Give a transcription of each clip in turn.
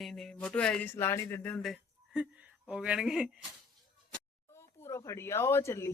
ਨਹੀਂ ਨਹੀਂ ਮੋਟੂ ਐ ਜੀ ਸਲਾਹ ਨਹੀਂ ਦਿੰਦੇ ਹੁੰਦੇ। ਉਹ ਕਹਿਣਗੇ ਉਹ ਪੂਰਾ ਫੜੀ ਆ ਉਹ ਚੱਲੀ।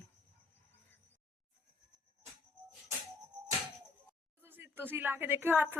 ਤੁਸੀਂ ਤੁਸੀਂ ਲਾ ਕੇ ਦੇਖਿਓ ਹੱਥ।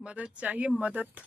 ਮਦਦ ਚਾਹੀਏ ਮਦਦ।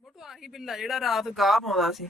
ਮੋਟੂ ਆਹੀ ਬਿੱਲਾ ਜਿਹੜਾ ਰਾਤ ਗਾਹ ਪਾਉਂਦਾ ਸੀ।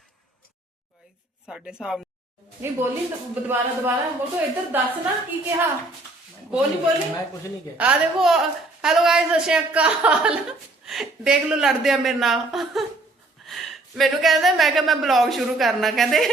ਸਾਡੇ ਹਿਸਾਬ ਨਹੀਂ ਬੋਲੀ ਤਾਂ ਦੁਬਾਰਾ ਦੁਬਾਰਾ ਮੋਟੂ ਇੱਧਰ ਦੱਸ ਨਾ ਕੀ ਕਿਹਾ। ਬੋਲੀ ਬੋਲੀ। ਮੈਂ ਕੁਝ ਨਹੀਂ ਕਿਹਾ। ਆ ਦੇਖੋ ਹੈਲੋ ਗਾਇਸ ਅਕਾਲ। ਦੇਖ ਲਓ ਲੜਦੇ ਆ ਮੇਰੇ ਨਾਲ। ਮੈਨੂੰ ਕਹਿੰਦੇ ਮੈਂ ਕਿਹਾ ਮੈਂ ਬਲੌਗ ਸ਼ੁਰੂ ਕਰਨਾ। ਕਹਿੰਦੇ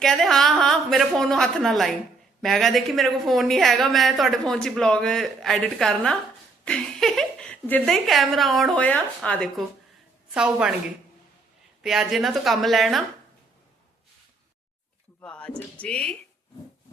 ਕਹਿੰਦੇ ਹਾਂ ਹਾਂ ਮੇਰੇ ਫੋਨ ਨੂੰ ਹੱਥ ਨਾ ਲਾਈ। ਮੈਂ ਕਿਹਾ ਦੇਖੀ ਮੇਰੇ ਕੋਲ ਫੋਨ ਨਹੀਂ ਹੈਗਾ ਮੈਂ ਤੁਹਾਡੇ ਫੋਨ 'ਚ ਬਲੌਗ ਐਡਿਟ ਕਰਨਾ। ਤੇ ਜਿੱਦਾਂ ਹੀ ਕੈਮਰਾ ਆਨ ਹੋਇਆ ਆ ਦੇਖੋ ਸਾਊ ਬਣ ਗਏ। ਤੇ ਅੱਜ ਇਹਨਾਂ ਤੋਂ ਕੰਮ ਲੈਣਾ। ਵਾਹ ਜੀ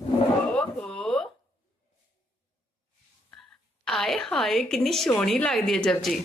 ਓਹੋ ਆਏ ਹਾਏ ਕਿੰਨੀ ਸੋਹਣੀ ਲੱਗਦੀ ਹੈ ਜਪਜੀ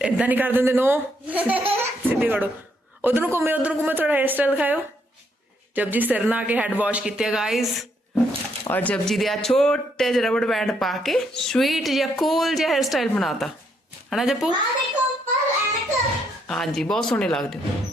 ਇਦਾਂ ਨਹੀਂ ਕਰ ਦਿੰਦੇ ਨੋ ਸਿੱਧੀ ਕਰੋ ਉਧਰ ਨੂੰ ਘੁੰਮੇ ਉਧਰ ਨੂੰ ਘੁੰਮੇ ਥੋੜਾ ਹੇਅਰ ਸਟਾਈਲ ਦਿਖਾਓ ਜਪਜੀ ਸਿਰ ਨਾ ਕੇ ਹੈਡ ਵਾਸ਼ ਕੀਤੇ ਗਾਇਸ ਔਰ ਜਪਜੀ ਦੇ ਆ ਛੋਟੇ ਜਿਹੇ ਰਬੜ ਬੈਂਡ ਪਾ ਕੇ ਸਵੀਟ ਜਿਹਾ ਕੂਲ ਜਿਹਾ ਹੇਅਰ ਸਟਾਈਲ ਬਣਾਤਾ ਹਨਾ ਜੱਪੂ ਹਾਂਜੀ, ਬਹੁਤ ਸੋਹਣੇ ਲੱਗਦੇ ਹੋ।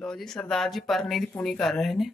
ਲੋ ਜੀ, ਸਰਦਾਰ ਜੀ ਪਰਨੇ ਦੀ ਪੂਣੀ ਕਰ ਰਹੇ ਨੇ।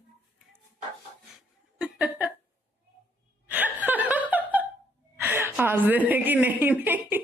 ਹੱਸਦੇ ਨੇ ਕਿ ਨਹੀਂ ਨਹੀਂ।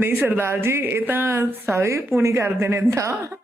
ਨਹੀਂ, ਸਰਦਾਰ ਜੀ, ਇਹ ਤਾਂ ਸਾਰੇ ਪੂਣੀ ਕਰਦੇ ਨੇ ਤਾਂ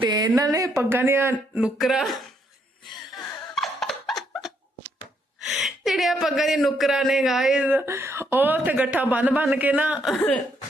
ਤੇ ਇਹਨਾਂ ਨੇ ਪੱਗਾਂ ਦੀਆਂ ਨੁਕਰਾਂ ਜਿਹੜੀਆਂ ਪੱਗਾਂ ਦੀਆਂ ਨੁਕਰਾਂ ਨੇ ਗਾਇਸ ਉਹ ਤੇ ਗੱਠਾ ਬੰਨ ਬੰਨ ਕੇ ਨਾ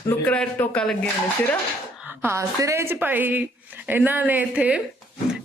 ਨੁਕਰਾਂ ਟੋਕਾ ਲੱਗੇ ਨੇ ਸਿਰ। ਹਾਂ ਸਿਰੇ ਚ ਭਾਈ ਇਹਨਾਂ ਨੇ ਇੱਥੇ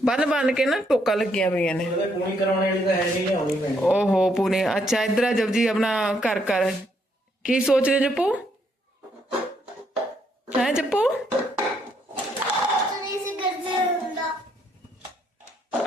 ਬੰਨ ਬੰਨ ਕੇ ਨਾ ਟੋਕਾ ਲੱਗੀਆਂ ਪਈਆਂ ਨੇ। ਪੂਣੀ ਕਰਾਉਣ ਵਾਲੀ ਤਾਂ ਹੈ ਨਹੀਂ ਲਿਆਉਣੀ ਮੈਂ ਓਹੋ ਪੂਨੇ ਅੱਛਾ ਇਧਰ ਆ ਜਪਜੀ ਆਪਣਾ ਘਰ ਘਰ। ਕੀ ਸੋਚ ਰਹੇ ਜੱਪੂ? ਹੈ ਜੱਪੂ?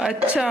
ਅੱਛਾ।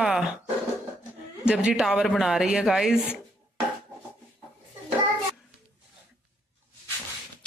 ਜਪਜੀ ਟਾਵਰ ਬਣਾ ਰਹੀ ਹੈ ਗਾਇਸ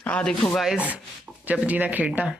ਆ ਦੇਖੋ ਗਾਇਸ ਜਪਜੀ ਨਾਲ ਖੇਡਾਂ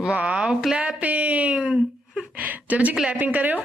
ਵਾਓ ਕਲੈਪਿੰਗ ਜਪਜੀ ਕਲੈਪਿੰਗ ਕਰਿਓ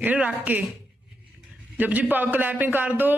ਇਹਨੂੰ ਰੱਖ ਕੇ ਜਪਜੀ ਪਾ ਕਲੈਪਿੰਗ ਕਰ ਦੋ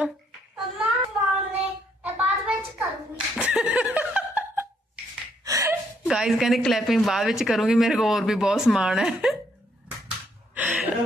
ਗਾਇਸ ਕਹਿੰਦੇ ਕਲੈਪਿੰਗ ਬਾਅਦ ਵਿੱਚ ਕਰੂੰਗੀ, ਮੇਰੇ ਕੋਲ ਹੋਰ ਵੀ ਬਹੁਤ ਸਮਾਨ ਹੈ।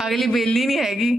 ਅਗਲੀ ਬੇਲੀ ਨਹੀਂ ਹੈਗੀ।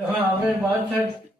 ਹਾਂ, ਆਪਣੇ ਬਾਅਦ ਛੱਡ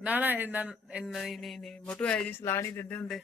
ਨਾ ਨਾ ਇੰਨਾ ਇੰਨਾ ਨਹੀਂ ਨਹੀਂ ਨਹੀਂ ਮੋਟੂ ਐ ਜੀ ਸਲਾਹ ਨਹੀਂ ਦਿੰਦੇ ਹੁੰਦੇ।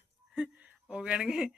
ਉਹ ਕਹਿਣਗੇ।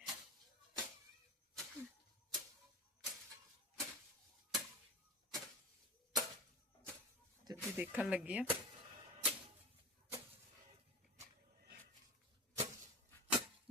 ਜੱਤੀ ਦੇਖਣ ਲੱਗੀ ਆ।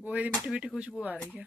ਗੋਹੇ ਦੀ ਮਿੱਠੀ ਮਿੱਠੀ ਖੁਸ਼ਬੂ ਆ ਰਹੀ ਆ।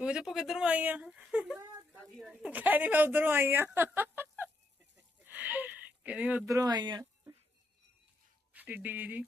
ਤੂੰ ਜੱਪੋ ਕਿੱਧਰੋਂ ਆਈ ਆ? ਕਹਿੰਦੀ ਮੈਂ ਉਧਰੋਂ ਆਈ ਆ। ਕਹਿੰਦੀ ਉਧਰੋਂ ਆਈ ਆ। ਟਿੱਡੀ ਜੀ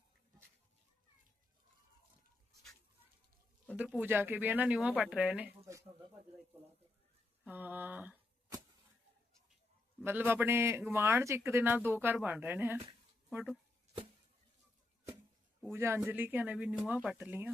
ਉਧਰ ਪੂਜਾ ਕੇ ਵੀ ਹੈ ਨਾ ਨਿਊਆ ਪਟ ਰਹੇ ਨੇ। ਹਾਂ। ਮਤਲਬ ਆਪਣੇ ਗੁਆਂਢ ਚ ਇੱਕ ਦੇ ਨਾਲ ਦੋ ਘਰ ਬਣ ਰਹੇ ਨੇ ਫੋਟੋ। ਪੂਜਾ, ਅੰਜਲੀ ਕਿਆ ਵੀ ਨਿਊਆ ਪਟ ਲੀਆਂ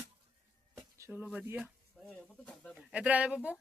ਚਲੋ ਵਧੀਆ। ਇਧਰ ਆ ਜਾ ਬੱਬੂ।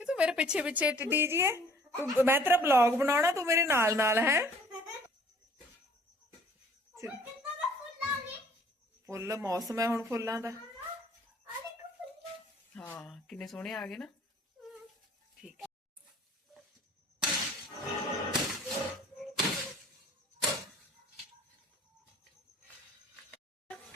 ਇਹ ਤੂੰ ਮੇਰੇ ਪਿੱਛੇ ਪਿੱਛੇ ਟਿੱਡੀ ਜੀ ਹੈ। ਤੂੰ ਮੈਂ ਤੇਰਾ ਬਲੌਗ ਬਣਾਉਣਾ, ਤੂੰ ਮੇਰੇ ਨਾਲ ਨਾਲ, ਹੈ? ਫੁੱਲ ਮੌਸਮ ਹੈ ਹੁਣ ਫੁੱਲਾਂ ਦਾ। ਹਾਂ, ਕਿੰਨੇ ਸੋਹਣੇ ਆ ਗਏ ਨਾ। ਠੀਕ ਹੈ।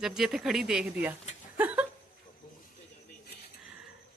ਜਬ ਜੀ ਇੱਥੇ ਖੜੀ ਦੇਖਦੀ ਆ।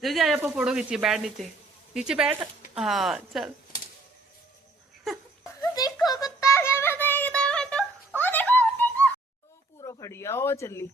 ਜਬ ਜੀ ਆਇਆ ਆਪਾਂ ਫੋਟੋ ਖਿੱਚੀ ਬੈਠ ਨੀਚੇ। नीचे बैठ हाँ चल देखो कुत्ता क्या बैठा है इधर बैठो ओ देखो देखो ओ पूरा खड़ी है ओ चली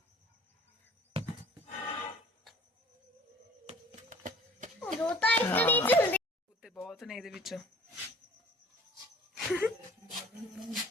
ਰੋਤਾ ਇਤਨੀ ਜਲਦੀ ਕੁੱਤੇ ਬਹੁਤ ਨੇ ਇਹਦੇ ਵਿੱਚ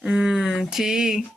ਹਮ ਜੀ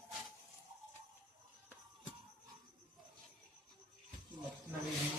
ਨਵੀਂ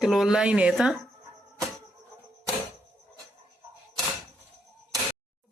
ਕਲੋਲਾ ਹੀ ਨੇ ਤਾਂ।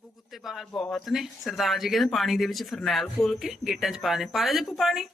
ਕੁੱਤੇ ਬਾਹਰ ਬਹੁਤ ਨੇ। ਸਰਦਾਰ ਜੀ ਕਹਿੰਦੇ ਪਾਣੀ ਦੇ ਵਿੱਚ ਫਰਨੈਲ ਖੋਲ ਕੇ ਗੇਟਾਂ 'ਚ ਪਾ ਦੇ ਪਾ ਲੈ ਜੱਪੂ ਪਾਣੀ?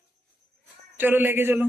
ਚਲੋ ਲੈ ਕੇ ਚਲੋ।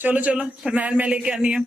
ਚਲੋ ਚਲੋ, ਫਰਨੈਲ ਮੈਂ ਲੈ ਕੇ ਆਨੀ ਆ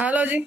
ਆ ਲਓ ਜੀ।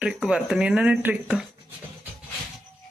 ਟ੍ਰਿਕ ਵਰਤਣੀ ਇਹਨਾਂ ਨੇ ਟ੍ਰਿਕ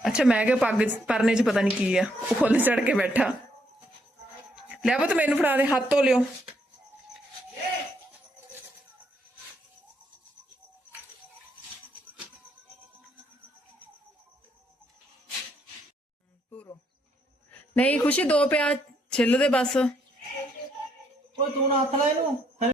ਅੱਛਾ, ਮੈਂ ਕਿਹਾ ਪੱਗ ਪਰਨੇ 'ਚ ਪਤਾ ਨਹੀਂ ਕੀ ਆ। ਉਹ ਫੁੱਲ ਚੜ ਕੇ ਬੈਠਾ। ਲਿਆ ਪੁੱਤ ਮੈਨੂੰ ਫੜਾ ਦੇ, ਹੱਥ ਧੋ ਲਿਓ। ਨਹੀਂ ਖੁਸ਼ੀ, ਦੋ ਪਿਆ, ਛਿੱਲ ਦੇ ਬਸ। ਓਏ ਤੂੰ ਨਾ ਹੱਥ ਲਾ ਇਹਨੂੰ।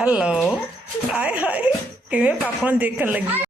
ਹੈਲੋ ਹਾਏ ਹਾਏ ਕਿਵੇਂ ਪਾਪਾ ਨੂੰ ਦੇਖਣ ਲੱਗੀ?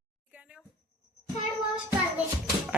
ਹੈਂਡ ਵਾਸ਼ ਕਰ ਦੇ।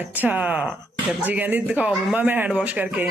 ਅੱਛਾ। ਜਬ ਜੀ ਕਹਿੰਦੀ ਦਿਖਾਓ ਮੰਮਾ ਮੈਂ ਹੈਂਡ ਵਾਸ਼ ਕਰਕੇ।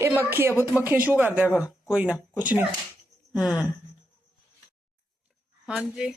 ਇਹ ਮੱਖੀ ਆ ਪੁੱਤ ਮੱਖੀਆਂ ਸ਼ੂ ਕਰ ਦਿਆ ਕਰ। ਕੋਈ ਨਾ ਕੁਛ ਨਹੀਂ। ਹੂੰ। ਹਾਂਜੀ।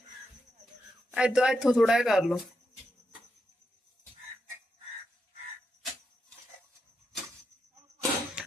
ਐਦਾਂ ਇੱਥੋਂ ਥੋੜਾ ਜਿਹਾ ਕਰ ਲਓ।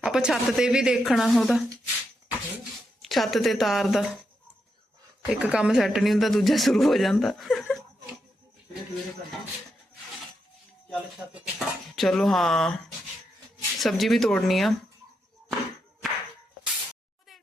ਆਪਾਂ ਛੱਤ ਤੇ ਵੀ ਦੇਖਣਾ ਉਹਦਾ। ਛੱਤ ਤੇ ਤਾਰ ਦਾ। ਇੱਕ ਕੰਮ ਸੈੱਟ ਨਹੀਂ ਹੁੰਦਾ ਦੂਜਾ ਸ਼ੁਰੂ ਹੋ ਜਾਂਦਾ। ਚੱਲ ਛੱਤ ਤੇ ਚਲੋ ਹਾਂ ਸਬਜ਼ੀ ਵੀ ਤੋੜਨੀ ਆ।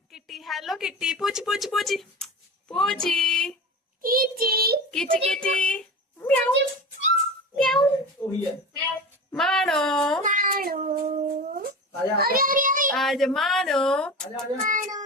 ਕਿੱਟੀ ਹੈਲੋ ਕਿੱਟੀ ਪੁੱਛ ਪੁੱਛ ਪੁੱਛ ਪੁੱਛੀ ਕੀਚੀ ਕਿਚ ਕਿਟੀ। ਮਿਆਉ। ਮਿਆਉ। ਉਹੀ ਹੈ ਮਾਨੋ ਮਾਣੋ। ਆ ਜਾ। ਅਰੇ ਅਰੇ ਅਰੇ ਆਜ ਮਾਨੋ ਆ ਜਾ ਆ ਜਾ। ਮਾਣੋ ਆਜਾ ਮਾਨੋ ਆ ਜਾ ਆ ਜਾ ਆ ਜਾ ਆ ਜਾ। ਆਜਾ ਮਾਨੋ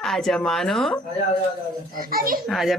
ਆ ਜਾ ਆ ਜਾ ਆ ਜਾ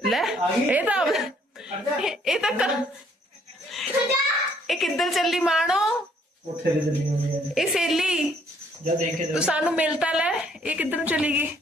ਲੈ ਇਹ ਤਾਂ ਇਹ ਤਾਂ ਇਹ ਕਿੱਧਰ ਚੱਲੀ ਮਾਣੋ ਉੱਥੇ ਦੇ ਚੱਲੀ ਹੋਈ ਹੈ ਇਹ ਸੇਲੀ ਜਾ ਦੇਖ ਕੇ ਤੂੰ ਸਾਨੂੰ ਮਿਲ ਤਾਂ ਲੈ ਇਹ ਕਿੱਧਰ ਨੂੰ ਚਲੀ ਗਈ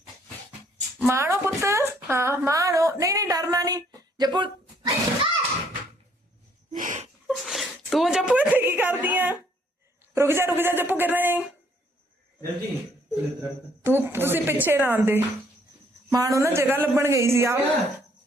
ਮਾਣੋ ਪੁੱਤ ਹਾਂ ਮਾਣੋ ਨਹੀਂ ਨਹੀਂ ਡਰਨਾ ਨਹੀਂ ਜੱਪੂ ਤੂੰ ਜੱਪੂ ਇੱਥੇ ਕੀ ਕਰਦੀ ਆ ਰੁਕ ਜਾ ਰੁਕ ਜਾ ਜੱਪੂ ਗਿਰਨਾ ਨਹੀਂ ਦਿਲ ਤੂੰ ਤੁਸੀਂ ਪਿੱਛੇ ਨਾ ਆਂਦੇ ਮਾਣੋ ਨਾ ਜਗ੍ਹਾ ਲੱਭਣ ਗਈ ਸੀ ਆ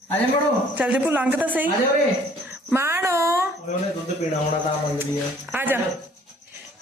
ਆ ਜਾ ਪੜੋ ਚੱਲ ਜੱਪੂ ਲੰਘ ਤਾਂ ਸਹੀ ਆ ਜਾ ਓਏ ਮਾਣੋ ਓਏ ਉਹਨੇ ਦੁੱਧ ਪੀਣਾ ਹੋਣਾ ਤਾਂ ਮੰਗਦੀ ਆ ਆ ਜਾ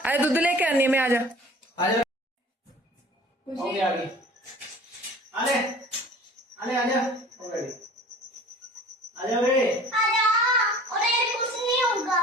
ਆ ਦੁੱਧ ਲੈ ਕੇ ਆਨੀ ਆ ਮੈਂ ਆ ਜਾ ਆ ਜਾ ਹੋ ਗਿਆ ਆ ਗਈ ਆ ਲੈ ਆ ਲੈ ਆ ਜਾ ਹੋ ਗਈ ਆ ਜਾ ਓਏ ਆਜਾ ਔਰੇ ਕੁਝ ਨਹੀਂ ਹੋਊਗਾ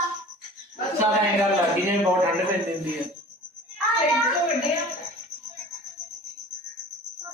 ਅੱਛਾ ਮੈਂ ਗੱਲ ਲੱਗੀ ਜੇ ਬਹੁਤ ਠੰਡ ਪੈਂਦੀ ਹੁੰਦੀ ਹੈ ਆਜਾ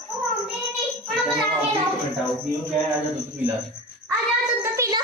ਉਹ ਹੁੰਦੀ ਨਹੀਂ ਹੁਣ ਬਣਾ ਕੇ ਲਾਓ ਮਿੰਟ ਆਉਗੀ ਉਹ ਕਹੇ ਆ ਜਾ ਦੁੱਧ ਪੀ ਲੈ ਆਜਾ ਦੁੱਧ ਪੀ ਲਾ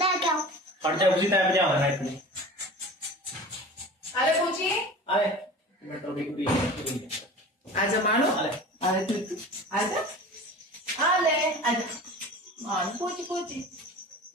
ਲੈ ਕੇ ਆਓ ਫੜ ਜਾ ਉਸੇ ਟਾਈਮ ਭਜਾਵਾ ਨਾ ਇੱਕ ਨੂੰ ਅਰੇ ਪੁੱਛੀ ਆ ਲੈ ਮਿੰਟ ਰੁਕੀ ਕੁੜੀ ਆ ਜਾ ਮਾਣੋ ਆ ਲੈ ਆ ਲੈ ਤੂੰ ਆ ਜਾ ਆ ਲੈ ਆ ਜਾ ਮਾਣ ਪੁੱਛੀ ਪੁੱਛੀ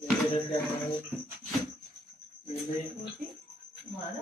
ਇਹ ਦੇ ਦੇ ਆਪਣੇ ਇਹ ਮਾਣ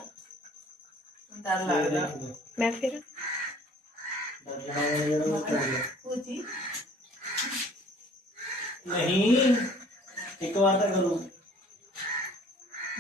ਡਰ ਲੱਗਦਾ ਮੈਂ ਫਿਰ ਪੁੱਛੀ ਨਹੀਂ ਇੱਕ ਵਾਰ ਤਾਂ ਕਰੂ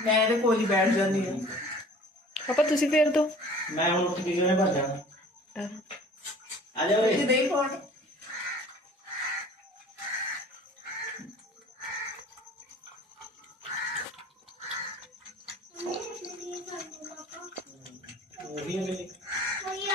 ਮੈਂ ਇਹਦੇ ਕੋਲ ਹੀ ਬੈਠ ਜਾਂਦੀ ਹਾਂ ਪਾਪਾ ਤੁਸੀਂ ਫੇਰ ਦੋ ਮੈਂ ਹੁਣ ਉੱਠ ਕੇ ਕਿਵੇਂ ਭੱਜ ਜਾਣਾ ਆ ਜਾ ਓਏ ਦੇ ਫੋਨ ਉਹੀ ਹੈ ਮੇਰੀ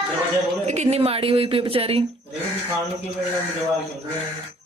ਦਰਵਾਜ਼ਾ ਇਹ ਬੋਲੇ ਕਿੰਨੀ ਮਾੜੀ ਹੋਈ ਪਈ ਵਿਚਾਰੀ ਦੇਖੋ ਕਿ ਖਾਣ ਨੂੰ ਕੀ ਮਿਲਣਾ ਜਵਾਬ ਮਿਲਦਾ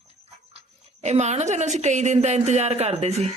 ਇਹ ਮਾਨੋ ਤੈਨੂੰ ਅਸੀਂ ਕਈ ਦਿਨ ਦਾ ਇੰਤਜ਼ਾਰ ਕਰਦੇ ਸੀ।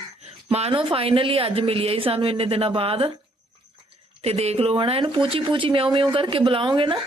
ਮਾਨੋ ਫਾਈਨਲੀ ਅੱਜ ਮਿਲੀ ਆਈ ਸਾਨੂੰ ਇੰਨੇ ਦਿਨਾਂ ਬਾਅਦ। ਤੇ ਦੇਖ ਲਓ ਹਨਾ, ਇਹਨੂੰ ਪੂਚੀ ਪੂਚੀ ਮਿਆਉ ਮਿਆਉ ਕਰਕੇ ਬੁਲਾਓਗੇ ਨਾ।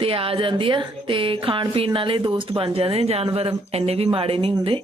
ਤੇ ਆ ਜਾਂਦੀ ਆ, ਤੇ ਖਾਣ ਪੀਣ ਵਾਲੇ ਦੋਸਤ ਬਣ ਜਾਂਦੇ ਨੇ, ਜਾਨਵਰ ਇੰਨੇ ਵੀ ਮਾੜੇ ਨਹੀਂ ਹੁੰਦੇ।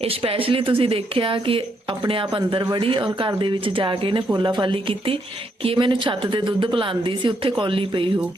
ਇਹ ਸਪੈਸ਼ਲੀ ਤੁਸੀਂ ਦੇਖਿਆ ਕਿ ਆਪਣੇ ਆਪ ਅੰਦਰ ਵੜੀ ਔਰ ਘਰ ਦੇ ਵਿੱਚ ਜਾ ਕੇ ਇਹਨੇ ਫੋਲਾ ਫਾਲੀ ਕੀਤੀ ਕਿ ਇਹ ਮੈਨੂੰ ਛੱਤ ਤੇ ਦੁੱਧ ਪਿਲਾਉਂਦੀ ਸੀ, ਉੱਥੇ ਕੌਲੀ ਪਈ ਹੋ।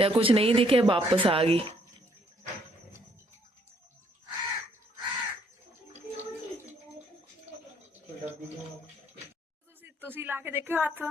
ਜਾਂ ਕੁਝ ਨਹੀਂ ਦਿਖੇ ਵਾਪਸ ਆ ਗਈ। ਤੁਸੀਂ ਤੁਸੀਂ ਲਾ ਕੇ ਦੇਖਿਓ ਹੱਥ।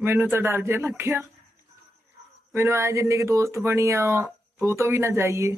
ਮੈਨੂੰ ਤਾਂ ਡਰ ਜਿਹਾ ਲੱਗਿਆ। ਮੈਨੂੰ ਆ ਜਿੰਨੇ ਕਿ ਦੋਸਤ ਬਣੀ ਆ, ਉਹ ਤੋਂ ਵੀ ਨਾ ਜਾਈਏ।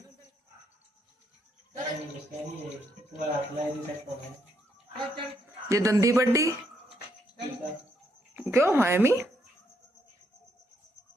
ਜੇ ਦੰਦੀ ਵੱਡੀ? ਕਿਉਂ, ਹੈ ਮੀ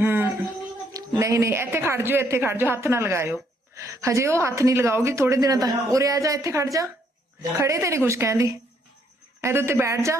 ਹੂੰ। ਨਹੀਂ ਨਹੀਂ ਇੱਥੇ ਖੜ ਜਾਓ ਇੱਥੇ ਖੜ ਜਾਓ ਹੱਥ ਨਾ ਲਗਾਇਓ। ਹਜੇ ਉਹ ਹੱਥ ਨਹੀਂ ਲਗਾਓਗੀ ਥੋੜੇ ਦਿਨਾਂ ਤੱਕ। ਉਰੇ ਆ ਜਾ ਇੱਥੇ ਖੜ ਜਾ। ਖੜੇ ਤੇ ਨਹੀਂ ਕਹਿੰਦੀ। ਇਹਦੇ ਉੱਤੇ ਬੈਠ ਜਾ।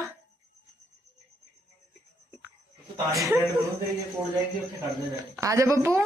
ਆ ਬੱਬੂ।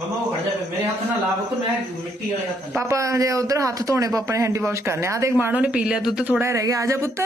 ਮਮਾ ਉਹ ਖੜ ਜਾ ਮੇਰੇ ਹੱਥ ਨਾਲ ਲਾ ਬੱਤ ਮੈਂ ਮਿੱਟੀ ਵਾਲੇ ਹੱਥ ਨਾਲ। ਪਾਪਾ ਹਜੇ ਉਧਰ ਹੱਥ ਧੋਣੇ ਪਾਪਾ ਨੇ ਹੈਂਡੀ ਵਾਸ਼ ਕਰਨੇ ਆ। ਦੇਖ ਮਾਣੋ ਨੇ ਪੀ ਲਿਆ ਦੁੱਧ ਥੋੜਾ ਰਹਿ ਗਿਆ। ਆ ਜਾ ਪੁੱਤ।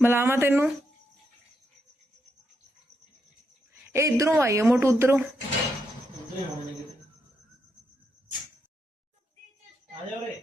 ਮਲਾਵਾ ਤੈਨੂੰ। ਇਹ ਇਧਰੋਂ ਆਈ ਹੈ ਮੋਟੂ ਉਧਰੋਂ। ਆ ਜਾ ਓਰੇ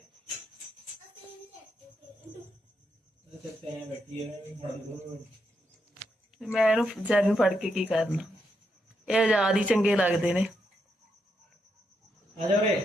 ਮੈਂ ਫੜ ਕੇ ਕੀ ਕਰਨਾ? ਇਹ ਆਜ਼ਾਦ ਹੀ ਚੰਗੇ ਲੱਗਦੇ ਨੇ। ਆ ਜਾ ਓਰੇ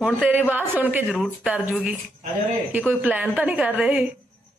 ਹੁਣ ਤੇਰੀ ਬਾਤ ਸੁਣ ਕੇ ਜ਼ਰੂਰ ਤਰ ਜੂਗੀ ਆ ਜਾ ਓਰੇ ਕਿ ਕੋਈ ਪਲਾਨ ਤਾਂ ਨਹੀਂ ਕਰ ਰਹੇ?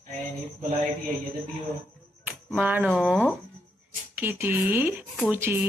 ਐ ਨਹੀਂ ਬੁਲਾਈ ਆਈ ਹੈ ਤੇ ਉਹ। ਮਾਨੋ kitty, puji.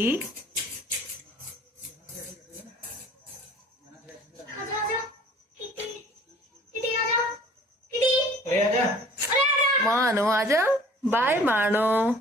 ਮਾਨੋ ਆ ਜਾ। ਬਾਏ ਮਾਨੋ।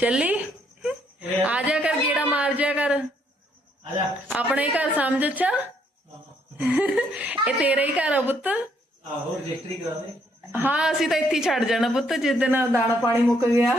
ਚੱਲੀ? ਆ ਜਾ। ਕਰ ਗੇੜਾ ਮਾਰ ਜਾ ਕਰ। ਆ ਜਾ। ਆਪਣੇ ਘਰ ਸਮਝ ਅੱਛਾ? ਇਹ ਤੇਰਾ ਹੀ ਘਰ ਆ ਪੁੱਤ। ਆਹੋ ਹਾਂ ਅਸੀਂ ਤਾਂ ਇੱਥੇ ਛੱਡ ਜਾਣਾ ਪੁੱਤ ਜਿਸ ਦਿਨ ਦਾਣਾ ਪਾਣੀ ਮੁੱਕ ਗਿਆ।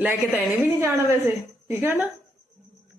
ਲੈ ਕੇ ਤਾਂ ਇਹਨੇ ਵੀ ਨਹੀਂ ਜਾਣਾ ਵੈਸੇ। ਠੀਕ ਹੈ ਨਾ?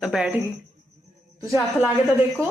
ਤਾਂ ਬੈਠ ਗਈ। ਤੁਸੀਂ ਹੱਥ ਲਾ ਕੇ ਤਾਂ ਦੇਖੋ।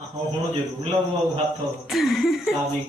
ਆਹੋ ਹੁਣ ਜ਼ਰੂਰ ਲਾਵੋ ਹੱਥ। ਆਵੇਂ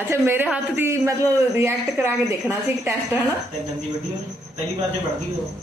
ਅੱਛਾ ਮੇਰੇ ਹੱਥ ਦੀ ਮਤਲਬ ਰਿਐਕਟ ਕਰਾ ਕੇ ਦੇਖਣਾ ਸੀ ਟੈਸਟ ਹੈ ਨਾ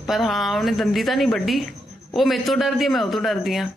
ਪਰ ਹਾਂ ਉਹਨੇ ਦੰਦੀ ਤਾਂ ਨਹੀਂ ਵੱਢੀ। ਉਹ ਮੇਰੇ ਤੋਂ ਡਰਦੀ ਹੈ ਮੈਂ ਉਹ ਤੋਂ ਡਰਦੀ ਆ।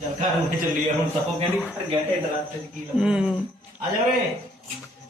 ਚੱਲ ਘਰ ਨੂੰ ਚੱਲੀ ਆ ਹੁਣ ਤਾਂ ਕਹਿੰਦੀ ਘਰ ਗਿਆ ਢਿੱਡ ਰਾਤ ਕੀ ਲੱਗਾ ਹੂੰ। ਆ ਜਾ ਰੇ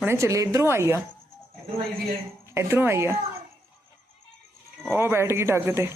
ਹੁਣੇ ਚੱਲੇ ਇਧਰੋਂ ਆਈ ਆ। ਇਧਰੋਂ ਆਈ ਸੀ ਇਹ। ਇਧਰੋਂ ਆਈ ਆ। ਉਹ ਬੈਠ ਗਈ ਡੱਗ ਤੇ।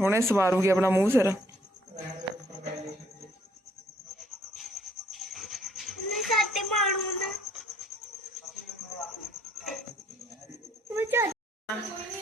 ਹੁਣੇ ਸਵਾਰੂਗੀ ਆਪਣਾ ਮੂੰਹ ਸਿਰ।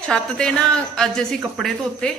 ਛੱਤ ਤੇ ਨਾ ਅੱਜ ਅਸੀਂ ਕੱਪੜੇ ਧੋਤੇ।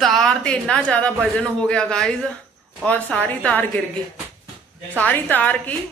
ਤਾਰ ਤੇ ਇੰਨਾ ਜ਼ਿਆਦਾ ਵਜਨ ਹੋ ਗਿਆ ਗਾਇਜ਼ ਔਰ ਸਾਰੀ ਤਾਰ ਗਿਰ ਗਈ। ਸਾਰੀ ਤਾਰ ਕੀ?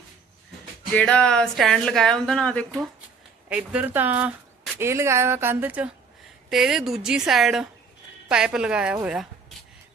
ਜਿਹੜਾ ਸਟੈਂਡ ਲਗਾਇਆ ਹੁੰਦਾ ਨਾ ਦੇਖੋ। ਇੱਧਰ ਤਾਂ ਇਹ ਲਗਾਇਆ ਹੋਇਆ ਕੰਧ 'ਚ ਤੇ ਇਹਦੇ ਦੂਜੀ ਸਾਈਡ ਪਾਈਪ ਲਗਾਇਆ ਹੋਇਆ।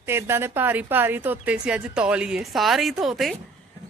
ਤੇ ਇਦਾਂ ਦੇ ਭਾਰੀ ਭਾਰੀ ਧੋਤੇ ਸੀ, ਅੱਜ ਤੌਲੀਏ। ਸਾਰੇ ਹੀ ਧੋਤੇ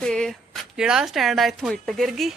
ਤੇ ਜਿਹੜਾ ਸਟੈਂਡ ਆ, ਇੱਥੋਂ ਇੱਟ ਗਿਰ ਗਈ।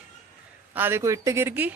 ਆ ਦੇਖੋ, ਇੱਟ ਗਿਰ ਗਈ।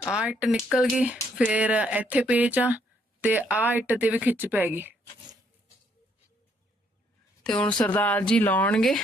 ਆ ਇੱਟ ਨਿਕਲ ਗਈ, ਫਿਰ ਇੱਥੇ ਪੇਚ ਆ ਤੇ ਆ ਇੱਟ ਤੇ ਵੀ ਖਿੱਚ ਪੈ ਗਈ। ਤੇ ਹੁਣ ਸਰਦਾਰ ਜੀ ਲਾਉਣਗੇ।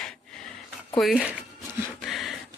ਕੋਈ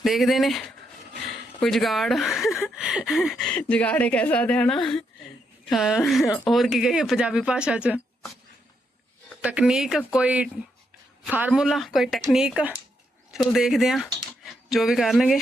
ਦੇਖਦੇ ਨੇ ਕੋਈ ਜਗਾੜ। ਜੁਗਾੜੇ ਕਹਿ ਸਕਦੇ ਹਨਾ? ਹਾਂ, ਹੋਰ ਕੀ ਕਹੀਏ ਪੰਜਾਬੀ ਭਾਸ਼ਾ ਚ। ਤਕਨੀਕ, ਕੋਈ ਫਾਰਮੂਲਾ, ਕੋਈ ਟੈਕਨੀਕ, ਚਲੋ ਦੇਖਦੇ ਆ, ਜੋ ਵੀ ਕਰਨਗੇ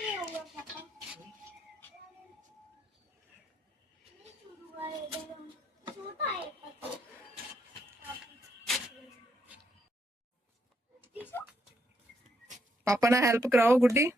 ਨਹੀਂ ਹੋਊਗਾ ਪਾਪਾ ਸ਼ੁਰੂ ਵਾਲੇ ਦੇ ਛੋਟਾ ਹੈ ਪਾਪਾ ਪਾਪਾ ਨਾਲ ਹੈਲਪ ਕਰਾਓ ਗੁੱਡੀ।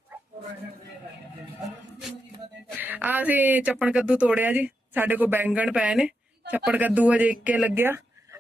ਆ ਅਸੀਂ ਚੱਪਣ ਕੱਦੂ ਤੋੜਿਆ ਜੀ ਸਾਡੇ ਕੋਲ ਬੈਂਗਣ ਪਏ ਨੇ ਚੱਪਣ ਕੱਦੂ ਹਜੇ ਇੱਕੇ ਲੱਗਿਆ।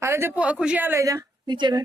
ਲੈ ਜੇ ਖੁਸ਼ੀਆਂ ਲੈ ਜਾ ਨੀਚੇ ਲੈ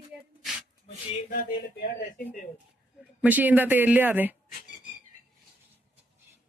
ਮਸ਼ੀਨ ਦਾ ਤੇਲ ਪਿਆ ਡਰੈਸਿੰਗ ਤੇ ਮਸ਼ੀਨ ਦਾ ਤੇਲ ਲਿਆ ਦੇ।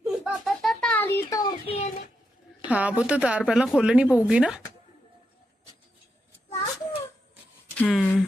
ਪਾਪਾ ਤਾਂ ਤਾਲੀ ਤੋੜਦੀ ਨੇ। ਹਾਂ ਪੁੱਤ ਤਾਰ ਪਹਿਲਾਂ ਖੋਲਣੀ ਪਊਗੀ ਨਾ। ਹੂੰ।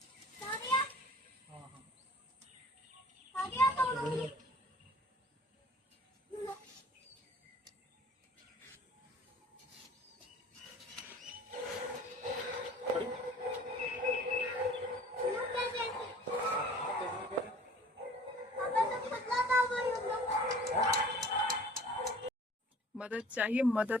ਮਦਦ ਚਾਹੀਏ ਮਦਦ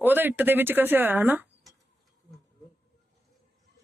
ਉਹਦਾ ਇੱਟ ਦੇ ਵਿੱਚ ਕਸਿਆ ਹੋਇਆ ਹਨਾ?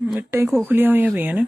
ਮਿੱਟੇ ਖੋਖਲੀਆਂ ਹੋਈਆਂ ਪਈਆਂ ਨੇ।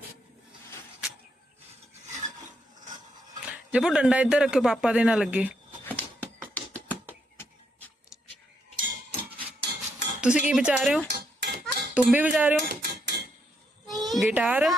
ਜਬੋ ਡੰਡਾ ਇੱਧਰ ਰੱਖਿਓ ਪਾਪਾ ਦੇ ਨਾਲ ਲੱਗੇ ਤੁਸੀਂ ਕੀ ਵਿਚਾਰ ਰਹੇ ਹੋ? ਤੁਮ ਵੀ ਵਿਚਾਰ ਰਹੇ ਹੋ? ਗਿਟਾਰ?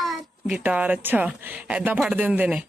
ਗਿਟਾਰ ਅੱਛਾ। ਐਦਾਂ ਫੜਦੇ ਹੁੰਦੇ ਨੇ।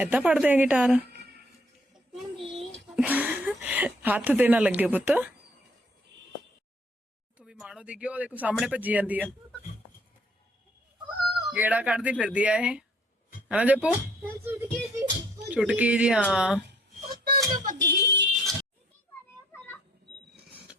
ਐਦਾਂ ਫੜਦੇ ਆ ਗਿਟਾਰ? ਹੱਥ ਤੇ ਨਾ ਲੱਗੇ ਪੁੱਤ। ਤੂੰ ਵੀ ਮਾਣੋ ਦਿਗਿਓ ਉਹ ਦੇਖੋ ਸਾਹਮਣੇ ਭੱਜੀ ਜਾਂਦੀ ਆ। ਗੇੜਾ ਕੱਢਦੀ ਫਿਰਦੀ ਆ ਇਹ। ਹਨਾ ਜੱਪੂ? ਚੁਟਕੀ ਜੀ। ਹਾਂ।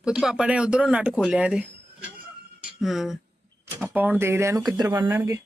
ਪੁੱਤ ਪਾਪਾ ਨੇ ਉਧਰੋਂ ਨਟ ਖੋਲਿਆ ਇਹਦੇ। ਹੂੰ। ਆਪਾਂ ਹੁਣ ਦੇਖਦੇ ਆ ਇਹਨੂੰ ਕਿੱਧਰ ਬੰਨਣਗੇ।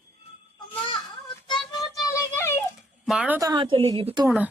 ਮਾਣੋ ਤਾਂ ਹਾਂ ਚਲੀ ਗਈ ਪੁੱਤ ਹੁਣ।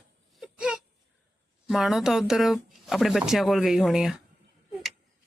ਮਾਣੋ ਤਾਂ ਉਧਰ ਆਪਣੇ ਬੱਚਿਆਂ ਕੋਲ ਗਈ ਹੋਣੀ ਆ।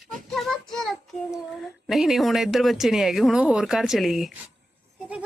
ਉੱਥੇ ਬੱਚੇ ਰੱਖੇ ਨੇ ਉਹਨੇ ਨਹੀਂ ਨਹੀਂ ਹੁਣ ਇੱਧਰ ਬੱਚੇ ਨਹੀਂ ਹੈਗੇ ਹੁਣ ਉਹ ਹੋਰ ਘਰ ਚਲੀ ਗਈ। ਕਿਤੇ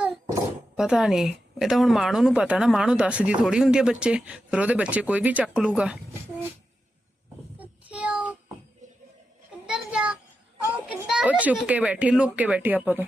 ਪਤਾ ਨਹੀਂ ਇਹ ਤਾਂ ਹੁਣ ਮਾਣੋ ਨੂੰ ਪਤਾ ਨਾ ਮਾਣੋ ਦੱਸਦੀ ਥੋੜੀ ਹੁੰਦੀ ਆ ਬੱਚੇ ਫਿਰ ਉਹਦੇ ਬੱਚੇ ਕੋਈ ਵੀ ਚੱਕ ਲੂਗਾ। ਕਿੱਥੇ ਆਓ ਕਿੱਧਰ ਜਾ? ਉਹ ਕਿੱਧਰ ਉਹ ਛੁਪ ਕੇ ਬੈਠੀ ਲੁੱਕ ਕੇ ਬੈਠੀ ਆਪਾਂ ਤੋਂ।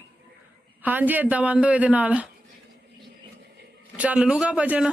ਹਾਂਜੀ ਏਦਾਂ ਬੰਦ ਹੋ ਇਹਦੇ ਨਾਲ। ਚੱਲ ਲੂਗਾ ਭਜਨ?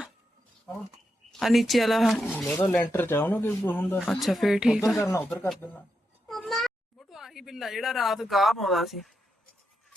ਆ ਨੀਚੇ ਵਾਲਾ ਆਹ। ਉਹਦਾ ਲੈਂਟਰ ਚਾਹੋ ਨਾ ਕਿ ਹੁੰਦਾ? ਅੱਛਾ ਫੇਰ ਠੀਕ ਆ। ਉਧਰ ਕਰਨਾ ਉਧਰ ਕਰ ਦੇਣਾ। ਮਮਾ ਮੋਟੂ ਆਹੀ ਬਿੱਲਾ ਜਿਹੜਾ ਰਾਤ ਗਾਹ ਪਾਉਂਦਾ ਸੀ।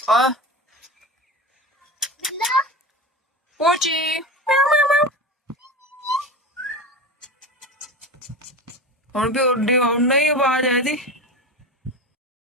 ਆ। ਬਿੱਲਾ ਪੋਚੀ ਹੁਣ ਵੀ ਉੱਡੀ ਨਹੀਂ ਆਵਾਜ਼ ਆਈ ਦੀ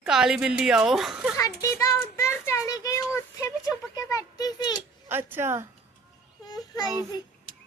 ਕਾਲੀ ਬਿੱਲੀ ਆਓ। ਹੱਡੀ ਤਾਂ ਉੱਧਰ ਚਲੀ ਗਈ ਉੱਥੇ ਵੀ ਛੁਪ ਕੇ ਬੈਠੀ ਸੀ। ਅੱਛਾ।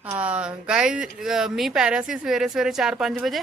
ਹਾਂ। ਗਾਇਸ ਮੀਂਹ ਪੈ ਰਿਹਾ ਸੀ ਸਵੇਰੇ ਸਵੇਰੇ 4-5 ਵਜੇ।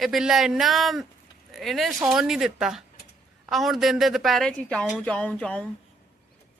ਇਹ ਬਿੱਲਾ ਇੰਨਾ, ਇਹਨੇ ਸੌਣ ਨਹੀਂ ਦਿੱਤਾ। ਆ ਹੁਣ ਦਿਨ ਦੇ ਦੁਪਹਿਰੇ ਚ ਹੀ ਚਾਉਂ ਚਾਉਂ ਚਾਉਂ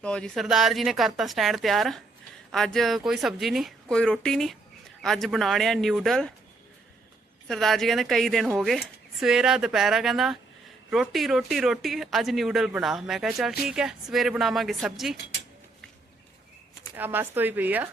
ਲੋ ਜੀ, ਸਰਦਾਰ ਜੀ ਨੇ ਕਰਤਾ ਸਟੈਂਡ ਤਿਆਰ। ਅੱਜ ਕੋਈ ਸਬਜ਼ੀ ਨਹੀਂ ਕੋਈ ਰੋਟੀ ਨਹੀਂ ਅੱਜ ਬਣਾਉਣੇ ਆ ਨਿਊਡਲ ਸਰਦਾਰ ਜੀ ਕਹਿੰਦੇ ਕਈ ਦਿਨ ਹੋ ਗਏ। ਸਵੇਰਾ, ਦੁਪਹਿਰਾ ਕਹਿੰਦਾ, ਰੋਟੀ ਰੋਟੀ ਰੋਟੀ, ਅੱਜ ਨਿਊਡਲ ਬਣਾ। ਮੈਂ ਕਿਹਾ, ਚਲ ਠੀਕ ਹੈ, ਸਵੇਰੇ ਬਣਾਵਾਂਗੇ ਸਬਜ਼ੀ। ਆ ਮਸਤ ਹੋਈ ਪਈ ਆ।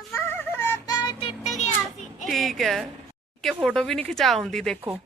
ਅਮਾ ਤਾਂ ਟੁੱਟ ਗਿਆ ਸੀ। ਠੀਕ ਹੈ। ਕਿ ਫੋਟੋ ਵੀ ਨਹੀਂ ਖਿਚਾ ਹੁੰਦੀ ਦੇਖੋ।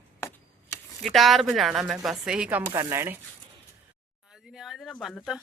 ਗਿਟਾਰ ਵਜਾਣਾ ਮੈਂ ਬਸ ਇਹੀ ਕੰਮ ਕਰਨਾ ਇਹਨੇ। ਜੀ ਨੇ ਆ ਇਹਦੇ ਨਾਲ ਬੰਨਤਾ।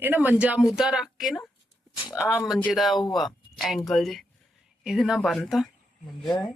ਇਹ ਨਾ ਮੰਜਾ ਮੁੱਦਾ ਰੱਖ ਕੇ ਨਾ ਆ ਮੰਜੇ ਦਾ ਉਹ ਆ ਐਂਗਲ ਜੇ ਇਹਦੇ ਨਾਲ ਬੰਨਤਾ। ਮੰਜਾ ਹੈ?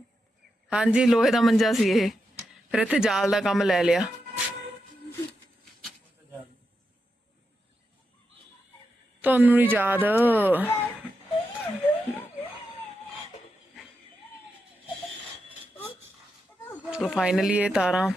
ਹਾਂਜੀ ਲੋਹੇ ਦਾ ਮੰਜਾ ਸੀ ਇਹ। ਫਿਰ ਇੱਥੇ ਜਾਲ ਦਾ ਕੰਮ ਲੈ ਲਿਆ। ਤੁਹਾਨੂੰ ਨਹੀਂ ਯਾਦ? ਚਲੋ ਫਾਈਨਲੀ ਇਹ ਤਾਰਾਂ।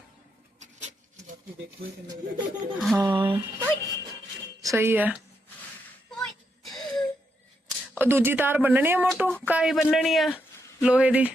ਹਾਂ। ਸਹੀ ਹੈ। ਉਹ ਦੂਜੀ ਤਾਰ ਬੰਨਣੀ ਆ ਮੋਟੂ? ਕਾਹੀ ਬੰਨਣੀ ਆ? ਲੋਹੇ ਦੀ।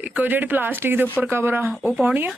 ਇੱਕ ਜਿਹੜੀ ਪਲਾਸਟਿਕ ਦੇ ਉੱਪਰ ਕਵਰ ਆ ਉਹ ਪਾਉਣੀ ਆ?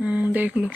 ਹੂੰ ਦੇਖ ਲਓ।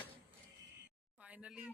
ਫਾਈਨਲੀ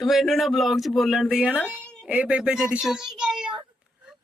ਤੂੰ ਮੈਨੂੰ ਨਾ ਬਲੌਗ 'ਚ ਬੋਲਣ ਦੀ ਹੈ ਨਾ। ਇਹ ਬੇਬੇ ਜੀ ਦੀ ਸ਼ੁਰੂ।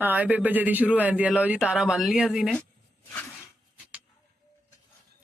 ਹਾਂ ਇਹ ਬੇਬੇ ਜੀ ਦੀ ਸ਼ੁਰੂ ਹੋ ਜਾਂਦੀ ਆ ਲਓ ਜੀ ਤਾਰਾਂ ਬੰਨ ਲੀਆਂ ਸੀ ਨੇ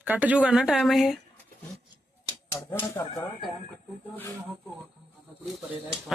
ਕੱਟ ਜੂਗਾ ਨਾ ਟਾਈਮ ਇਹ? ਤਾਂ ਤੋਂ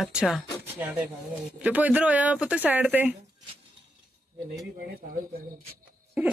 ਅੱਛਾ। ਖਾਣੇ ਜਪੋ ਇੱਧਰ ਹੋਇਆ ਪੁੱਤ ਸਾਈਡ ਤੇ। ਜੇ ਨਹੀਂ ਵੀ ਪੈਣੇ ਤਾਂ ਵੀ ਪੈਣੇ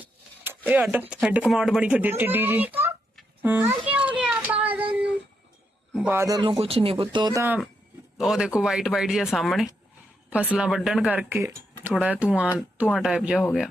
ਇਹ ਅੱਡ ਹੈੱਡ ਕਮਾਂਡ ਬਣੀ ਫਿਰਦੀ ਟਿੱਡੀ ਜੀ। ਹੂੰ। ਆ ਕੀ ਹੋ ਗਿਆ ਬਾਦਲ ਨੂੰ? ਬਾਦਲ ਨੂੰ ਕੁਝ ਨਹੀਂ ਪੁੱਤ ਉਹ ਤਾਂ ਉਹ ਦੇਖੋ ਵਾਈਟ ਵਾਈਟ ਜਿਹਾ ਸਾਹਮਣੇ। ਫਸਲਾਂ ਵੱਢਣ ਕਰਕੇ ਥੋੜਾ ਜਿਹਾ ਧੂਆਂ ਧੂਆਂ ਟਾਈਪ ਜਿਹਾ ਹੋ ਗਿਆ।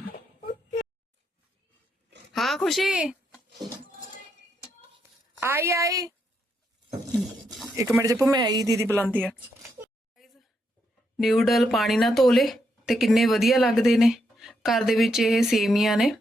ਹਾਂ, ਖੁਸ਼ੀ? ਆਈ ਆਈ। ਇੱਕ ਮਿੰਟ ਜਪੋ ਮੈਂ ਆਈ, ਦੀਦੀ ਬੁਲਾਉਂਦੀ ਆ। ਨਿਊਡਲ ਪਾਣੀ ਨਾਲ ਧੋ ਲੇ ਤੇ ਕਿੰਨੇ ਵਧੀਆ ਲੱਗਦੇ ਨੇ। ਘਰ ਦੇ ਵਿੱਚ ਇਹ ਸੇਮੀਆਂ ਨੇ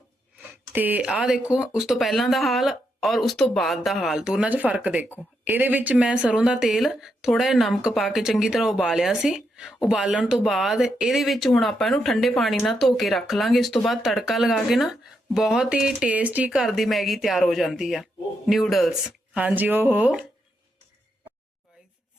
ਤੇ ਆਹ ਦੇਖੋ, ਉਸ ਤੋਂ ਪਹਿਲਾਂ ਦਾ ਹਾਲ ਔਰ ਉਸ ਤੋਂ ਬਾਅਦ ਦਾ ਹਾਲ ਦੋਨਾਂ 'ਚ ਫ਼ਰਕ ਦੇਖੋ। ਇਹਦੇ ਵਿੱਚ ਮੈਂ ਸਰੋਂ ਦਾ ਤੇਲ ਥੋੜਾ ਜਿਹਾ ਨਮਕ ਪਾ ਕੇ ਚੰਗੀ ਤਰ੍ਹਾਂ ਉਬਾਲਿਆ ਸੀ। ਉਬਾਲਣ ਤੋਂ ਬਾਅਦ ਇਹਦੇ ਵਿੱਚ ਹੁਣ ਆਪਾਂ ਇਹਨੂੰ ਠੰਡੇ ਪਾਣੀ ਨਾਲ ਧੋ ਕੇ ਰੱਖ ਲਾਂਗੇ। ਇਸ ਤੋਂ ਬਾਅਦ ਤੜਕਾ ਲਗਾ ਕੇ ਨਾ ਬਹੁਤ ਹੀ ਟੇਸਟੀ ਘਰ ਦੀ ਮੈਗੀ ਤਿਆਰ ਹੋ ਜਾਂਦੀ ਆ। ਨਿਊਡਲਸ ਹਾਂਜੀ, ਓਹੋ।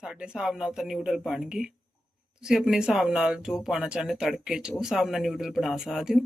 ਸਾਡੇ ਹਿਸਾਬ ਨਾਲ ਤਾਂ ਨਿਊਡਲ ਬਣ ਗਏ ਤੁਸੀਂ ਆਪਣੇ ਹਿਸਾਬ ਨਾਲ ਜੋ ਪਾਣਾ ਚਾਹੁੰਦੇ ਹੋ ਤੜਕੇ 'ਚ ਉਸ ਹਿਸਾਬ ਨਾਲ ਨਿਊਡਲ ਬਣਾ ਸਕਦੇ ਹੋ।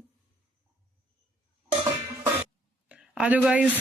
ਆਜੋ ਗਾਇਸ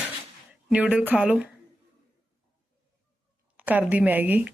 ਨਿਊਡਲ ਖਾ ਲਓ। ਘਰ ਦੀ ਮੈਗੀ।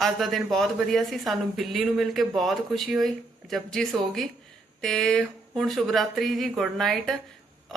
ਅੱਜ ਦਾ ਦਿਨ ਬਹੁਤ ਵਧੀਆ ਸੀ। ਸਾਨੂੰ ਬਿੱਲੀ ਨੂੰ ਮਿਲ ਕੇ ਬਹੁਤ ਖੁਸ਼ੀ ਹੋਈ। ਜਪਜੀ ਸੋ ਗਈ। ਤੇ ਹੁਣ ਸ਼ੁਭਰਾਤਰੀ ਜੀ, ਗੁੱਡ ਨਾਈਟ।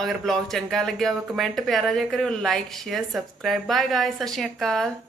ਅਗਰ ਬਲੌਗ ਚੰਗਾ ਲੱਗਿਆ ਹੋਵੇ, ਕਮੈਂਟ ਪਿਆਰਾ ਜਿਹਾ ਕਰਿਓ, like, share, subscribe. Bye guys, ਸਤਿ ਸ਼੍ਰੀ ਅਕਾਲ।